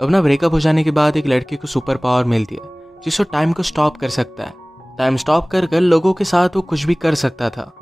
अपना ब्रेकअप हो जाने के बाद एक लड़के को सुपर पावर मिलती है, जिसको टाइम को स्टॉप कर सकता है। टाइम स्टॉप कर कर लोगों के साथ वो कुछ भी कर सकता था।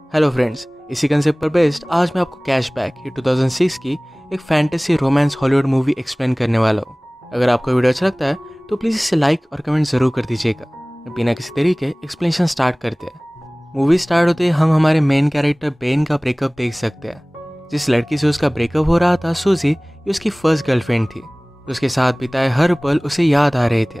हेलो फ्रेंड्स इसी कंसेप्ट पर बेस्ड आज मैं आपको कैशबैक ये 2006 की एक fantasy romance Hollywood movie explain करने वाला हूँ। अगर आपको वीडियो अच्छा लगता है तो प्लीज़ इसे लाइक और कमेंट ज़रूर कर दीजिएगा। बिना किसी तरीके एक्सप्लेनेशन स्टार्ट करते हैं। मूवी स्टार्ट होते हम हमारे मेन कैरेक्टर बेन का ब्रेकअप देख सकते हैं। जिस लड़की से उसका ब्रेकअप हो रहा था सूजी ये उसकी फ़र्स्ट गर्लफ्रेंड थी। उसके साथ बिताए हर पल उसे याद आ रहे थे।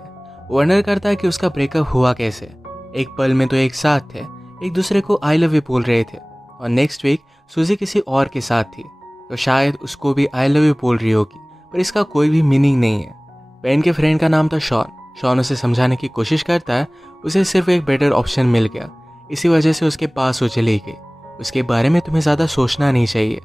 वर्नर करता है कि उसका ब्रेकअप हुआ कैसे। एक पल में तो एक साथ थे, एक दूसरे को आई लव यू बोल रहे थे। और नेक्स्ट वीक सूजी किसी और के साथ थी। तो शायद उसको भी आई लव यू बोल रही होगी, पर इसका कोई भी मीनिंग नहीं है। पेन के फ्रेंड का नाम था शॉन शॉन उसे समझाने की कोशिश करता है, उसे सिर्फ़ एक बेटर ऑप्शन मिल गया। इसी वजह से उसके पास वो चली गई। उसके बारे में तुम्हें ज़्यादा सोचना नहीं चाहिए।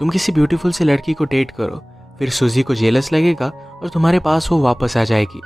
तुम किसी ब्यूटीफुल सी लड़की को डेट करो। फिर सुजी को जेलस लगेगा और तुम्हारे पास वो वापस आ जाएगी।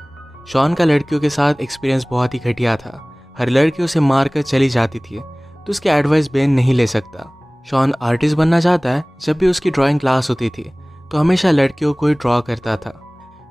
शॉन का लड़कियों के साथ एक्सपीरियंस बहुत ही घटिया था। हर लड़की उसे मार कर चली जाती थी तो उसकी एडवाइस बेन नहीं ले सकता। शॉन आर्टिस्ट बनना चाहता है, जब भी उसकी ड्राइंग क्लास होती थी तो हमेशा लड़कियों को ही ड्रॉ करता था।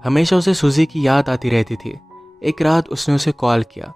हमेशा उसे सुजी की याद आती रहती थी। एक रात उसने उसे कॉल किया।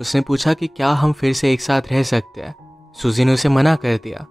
उसने पूछा कि क्या हम फिर से एक साथ रह सकते हैं? सुजी ने उसे मना कर दिया।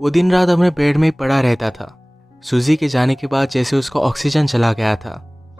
वो दिन रात अपने बेड में पड़ा रहता था। सूजी के जाने के बाद जैसे उसका ऑक्सीजन चला गया था।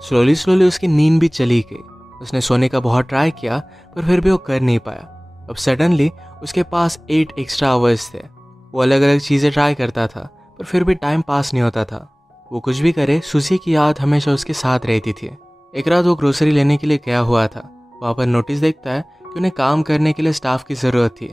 स्लोली स्लोली उसकी नींद भी चली गई। उसने सोने का बहुत ट्राई किया, पर फिर भी वो कर नहीं पाया। अब सडनली उसके पास एट एक्स्ट्रा आवर्स थे। वो अलग अलग चीज़ें ट्राई करता था, पर फिर भी टाइम पास नहीं होता था। वो कुछ भी करे, सुजी की याद हमेशा उसके साथ रहती थी। एक रात वो ग्रोसरी लेने के लिए गया हुआ था। वहाँ पर नोटिस देखता है कि उन्हें काम करने के लिए स्टाफ की ज़रूरत थी।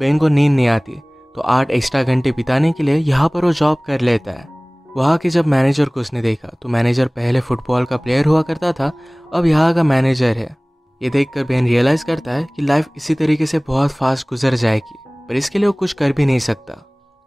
बहन को नींद नहीं आती तो आठ एक्स्ट्रा घंटे बिताने के लिए यहाँ पर वो जॉब कर लेता है। वहाँ के जब मैनेजर को उसने देखा तो मैनेजर पहले फुटबॉल का प्लेयर हुआ करता था, अब यहाँ का मैनेजर है। ये देखकर बहन रियलाइज़ करता है कि लाइफ इसी तरीके से बहुत फास्ट गुजर जाएगी, पर इसके लिए वो कुछ कर भी नहीं सकता।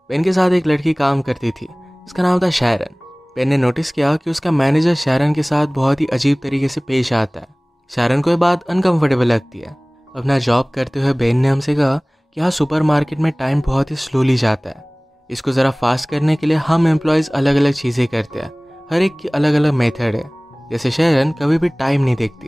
बेन के साथ एक लड़की काम करती थी उसका नाम था शैरन बेन ने नोटिस किया कि उसका मैनेजर शैरन के साथ बहुत ही अजीब तरीके से पेश आता है। शैरन को ये बात अनकंफर्टेबल लगती है। अपना जॉब करते हुए बेन ने हमसे कहा कि यहाँ सुपर मार्केट में टाइम बहुत ही स्लोली जाता है। इसको ज़रा फास्ट करने के लिए हम एम्प्लॉयज़ अलग अलग चीज़ें करते हैं। हर एक की अलग अलग मेथड है। जैसे शहरन कभी भी टाइम नहीं देखती।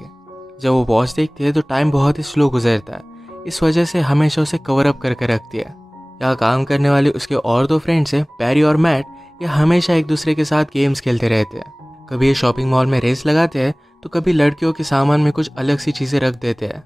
जब वो वॉच देखती है तो टाइम बहुत ही स्लो गुजरता है। इस वजह से हमेशा उसे कवर अप करके रखती है। यहाँ काम करने वाले उसके और दो फ्रेंड्स हैं पैरी और मैट ये हमेशा एक दूसरे के साथ गेम्स खेलते रहते हैं। कभी ये शॉपिंग मॉल में रेस लगाते हैं तो कभी लड़कियों के सामान में कुछ अलग सी चीज़ें रख देते हैं।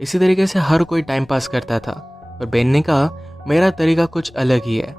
इसी तरीके से हर कोई टाइम पास करता था। और बेन ने कहा, मेरा तरीका कुछ अलग ही है।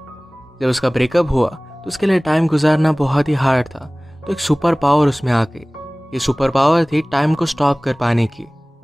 जब उसका ब्रेकअप हुआ तो उसके लिए टाइम गुजारना बहुत ही हार्ड था। तो एक सुपर पावर उसमें आ गई। ये सुपर पावर थी टाइम को स्टॉप कर पाने की।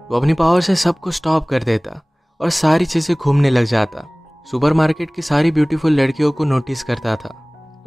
वो अपनी पावर से सबको स्टॉप कर देता और सारी चीज़ें घूमने लग जाता। सुपर मार्केट की सारी ब्यूटीफुल लड़कियों को नोटिस करता था।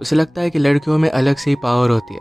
उसे लगता है कि लड़कियों में अलग से ही पावर होती है।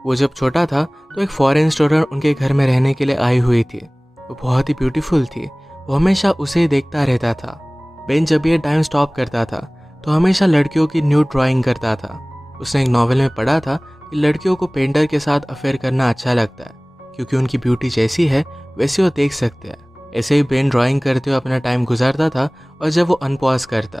वो जब छोटा था तो एक फॉरेन स्टूडेंट उनके घर में रहने के लिए आई हुई थी। वो बहुत ही ब्यूटीफुल थी। वो हमेशा उसे देखता रहता था। बेन जब ये टाइम स्टॉप करता था तो हमेशा लड़कियों की न्यू ड्राइंग करता था। उसने एक नॉवल में पढ़ा था कि लड़कियों को पेंटर के साथ अफेयर करना अच्छा लगता है, क्योंकि उनकी ब्यूटी जैसी है, वैसे वो देख सकते हैं। ऐसे ही बेन ड्राइंग करते हुए अपना टाइम गुजारता था और जब वो अनपॉज करता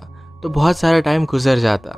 तो बहुत सारा टाइम गुजर जाता।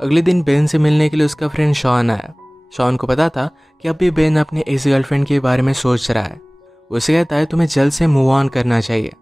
अगले दिन बेन से मिलने के लिए उसका फ्रेंड शॉन आया। शॉन को पता था कि अब भी बेन अपने इस गर्लफ्रेंड के बारे में सोच रहा है। उसे कहता है, तुम्हें जल्द से मूव ऑन करना चाहिए।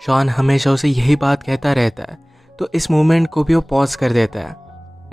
शॉन हमेशा उसे यही बात कहता रहता है तो इस मूवमेंट को भी वो पॉज कर देता है।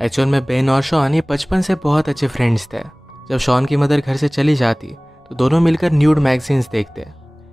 एक्चुअल में बेन और शॉन ये बचपन से बहुत अच्छे फ्रेंड्स थे। जब शॉन की मदर घर से चली जाती तो दोनों मिलकर न्यूड मैगजीन्स देखते।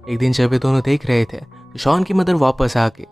एक दिन जब ये दोनों देख रहे थे तो शॉन की मदर वापस आ गई।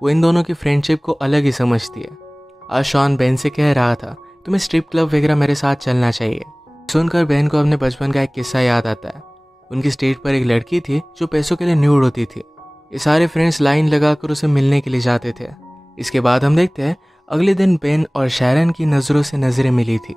वो इन दोनों की फ्रेंडशिप को अलग ही समझती है। आज शॉन बेन से कह रहा था, तुम्हें स्ट्रिप क्लब वगैरह मेरे साथ चलना चाहिए। सुनकर बहन को अपने बचपन का एक किस्सा याद आता है। उनकी स्टेज पर एक लड़की थी, जो पैसों के लिए न्यूड होती थी। ये सारे फ्रेंड्स लाइन लगाकर उसे मिलने के लिए जाते थे। इसके बाद हम देखते हैं, अगले दिन बेन और शायरन की नज़रों से नज़रें मिली थी।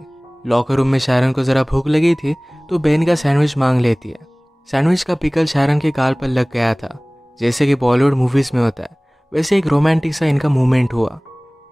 लॉकर रूम में शायरन को ज़रा भूख लगी थी तो बेन का सैंडविच मांग लेती है। सैंडविच का पिकल शायरन के गाल पर लग गया था, जैसे कि बॉलीवुड मूवीज़ में होता है। वैसे एक रोमांटिक सा इनका मूवमेंट हुआ।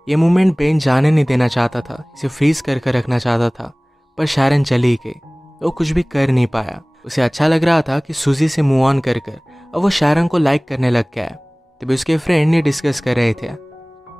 ये मूवमेंट बेन जाने नहीं देना चाहता था, इसे फ्रीज कर कर रखना चाहता था, पर शायरन चली गई। वो कुछ भी कर नहीं पाया। उसे अच्छा लग रहा था कि सुजी से मूव ऑन कर कर, अब वो शायरन को लाइक करने लग गया है। तभी उसके फ्रेंड ने डिस्कस कर रहे थे।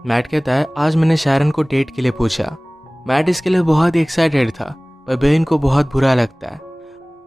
मैट कहता है, आज मैंने शारन को डेट के लिए पूछा। मैट इसके लिए बहुत ही एक्साइटेड था, पर बेन को बहुत बुरा लगता है।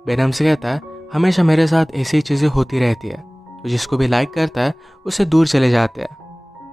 बेन हमसे कहता है, हमेशा मेरे साथ ऐसी चीज़ें होती रहती है। तो जिसको भी लाइक करता है, उससे दूर चले जाते हैं।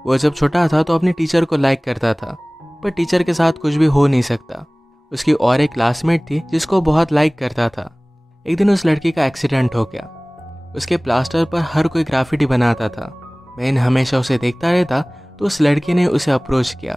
वो जब छोटा था तो अपने टीचर को लाइक करता था, पर टीचर के साथ कुछ भी हो नहीं सकता। उसकी और एक क्लासमेट थी, जिसको बहुत लाइक करता था। एक दिन उस लड़की का एक्सीडेंट हो गया। उसके प्लास्टर पर हर कोई ग्राफिटी बनाता था। बेन हमेशा उसे देखता रहता तो उस लड़की ने उसे अप्रोच किया।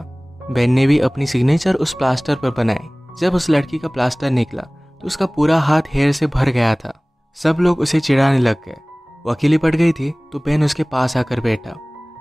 बेन ने भी अपनी सिग्नेचर उस प्लास्टर पर बनाई। जब उस लड़की का प्लास्टर निकला तो उसका पूरा हाथ हेयर से भर गया था। सब लोग उसे चिढ़ाने लग गए। वो अकेली पड़ गई थी तो बेन उसके पास आकर बैठा।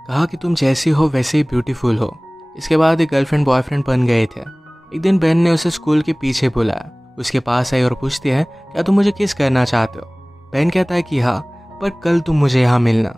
कहा कि तुम जैसी हो, वैसे ही ब्यूटीफुल हो। इसके बाद एक गर्लफ्रेंड बॉयफ्रेंड बन गए थे। एक दिन बेन ने उसे स्कूल के पीछे बुलाया। उसके पास आई और पूछती है, क्या तुम मुझे किस करना चाहते हो? बेन कहता है कि हाँ पर कल तुम मुझे यहाँ मिलना।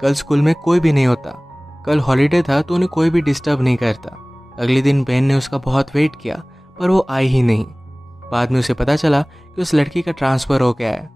कल स्कूल में कोई भी नहीं होता। कल हॉलीडे था तो उन्हें कोई भी डिस्टर्ब नहीं करता। अगले दिन बेन ने उसका बहुत वेट किया, पर वो आई ही नहीं। बाद में उसे पता चला कि उस लड़की का ट्रांसफ़र हो गया है।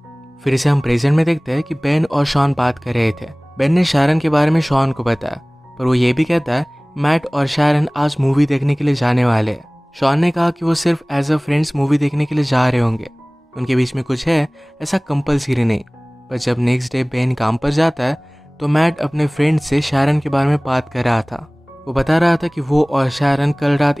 फिर से हम प्रेजेंट में देखते हैं कि बेन और शॉन बात कर रहे थे। बेन ने शारन के बारे में शॉन को बताया, पर वो ये भी कहता है मैट और शारन आज मूवी देखने के लिए जाने वाले हैं। शॉन ने कहा कि वो सिर्फ़ एज अ फ्रेंड्स मूवी देखने के लिए जा रहे होंगे। उनके बीच में कुछ है, ऐसा कंपलसरी नहीं। पर जब नेक्स्ट डे बेन काम पर जाता है तो मैट अपने फ्रेंड से शारन के बारे में बात कर रहा था। वो बता रहा था कि वो और शारन कल रात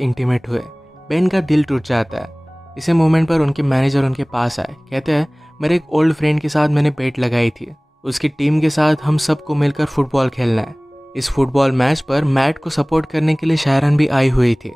इंटीमेट हुए। बेन का दिल टूट जाता है। इसी मोमेंट पर उनके मैनेजर उनके पास आए। कहते हैं, मेरे एक ओल्ड फ्रेंड के साथ मैंने बेट लगाई थी। उसकी टीम के साथ हम सबको मिलकर फुटबॉल खेलना है। इस फुटबॉल मैच पर मैट को सपोर्ट करने के लिए शायरन भी आई हुई थी।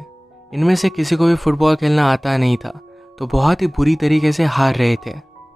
इनमें से किसी को भी फुटबॉल खेलना आता नहीं था। तो बहुत ही बुरी तरीके से हार रहे थे।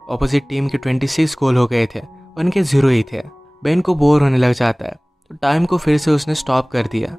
ऑपोजिट टीम के 26 गोल हो गए थे। और इनके ज़ीरो ही थे। बेन को बोर होने लग जाता है तो टाइम को फिर से उसने स्टॉप कर दिया।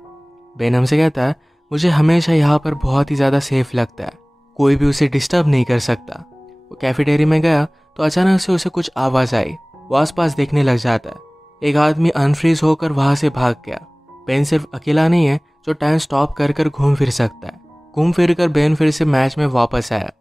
बेन हमसे कहता है, मुझे हमेशा यहाँ पर बहुत ही ज़्यादा सेफ़ लगता है, कोई भी उसे डिस्टर्ब नहीं कर सकता। वो कैफेटेरी में गया तो अचानक से उसे कुछ आवाज़ आई, वो आसपास देखने लग जाता है। एक आदमी अनफ्रीज होकर वहाँ से भाग गया। बेन सिर्फ़ अकेला नहीं है, जो टाइम स्टॉप कर कर घूम फिर सकता है। घूम फिर कर बेन फिर से मैच में वापस आया।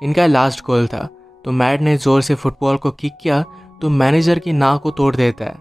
इनका लास्ट गोल था तो मैट ने ज़ोर से फुटबॉल को किक किया तो मैनेजर की नाक को तोड़ देता है।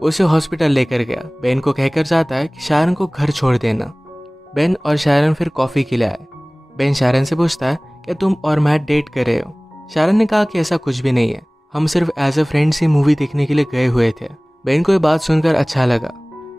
उसे हॉस्पिटल लेकर गया। बेन को कहकर जाता है कि शायरन को घर छोड़ देना। बेन और शायरन फिर कॉफ़ी के लिए आए। बेन शायरन से पूछता है कि तुम और मैट डेट कर रहे हो? शायरन ने कहा कि ऐसा कुछ भी नहीं है। हम सिर्फ़ एज अ फ्रेंड से मूवी देखने के लिए गए हुए थे। बेन को ये बात सुनकर अच्छा लगा।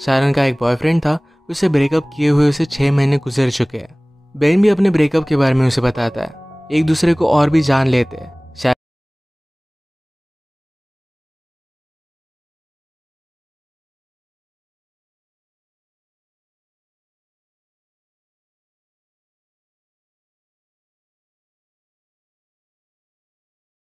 शायरन का एक बॉयफ्रेंड था। उसे ब्रेकअप किए हुए उसे छह महीने गुजर चुके हैं। बेन भी अपने ब्रेकअप के बारे में उसे बताता है। एक दूसरे को और भी जान लेते हैं।